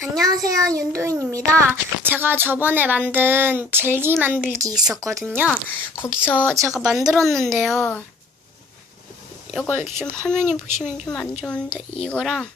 안녕하세요, 윤도인입니다. 제가 저번에 만든 젤리 만들기 있었거든요. 거기서 제가 만들었는데요. 이걸 좀 화면이 보시면 좀 안 좋은데 이거랑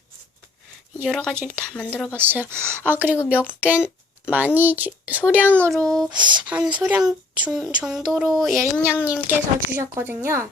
여러 가지를 다 만들어 봤어요. 아, 그리고 몇 개 많이 주- 소량으로 한 소량 중 정도로 예린양님께서 주셨거든요.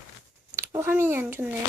어, 화면이 안 좋네요.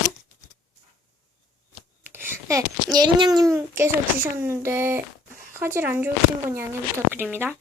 네, 예린양님께서 주셨는데 화질 안 좋으신 분 양해 부탁드립니다.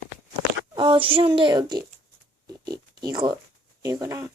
어 주셨는데 여기 이, 이거 이거랑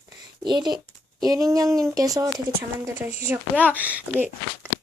예린 예린양님께서 되게 잘 만들어 주셨고요. 여기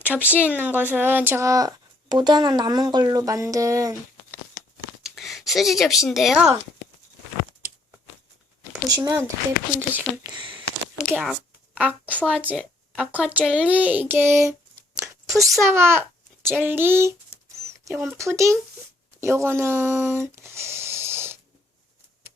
접시에 있는 것은 제가 못 하나 남은 걸로 만든 수지 접시인데요. 보시면 되게 예쁜데 지금 여기 아, 아쿠아젤 아쿠아젤리 이게 푸사가 젤리, 이건 푸딩, 요거는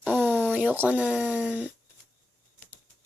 어, 요거는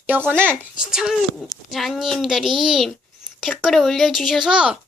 요거는 시청자님들이 댓글에 올려주셔서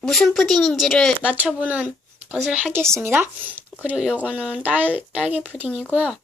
무슨 푸딩인지를 맞춰보는 것을 하겠습니다. 그리고 요거는 딸, 딸기 푸딩이고요.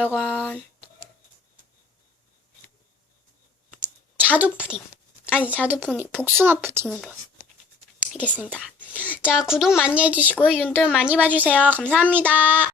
요건 자두 푸딩. 아니, 자두 푸딩. 복숭아 푸딩으로 하겠습니다. 자, 구독 많이 해주시고, 윤돌 많이 봐주세요. 감사합니다.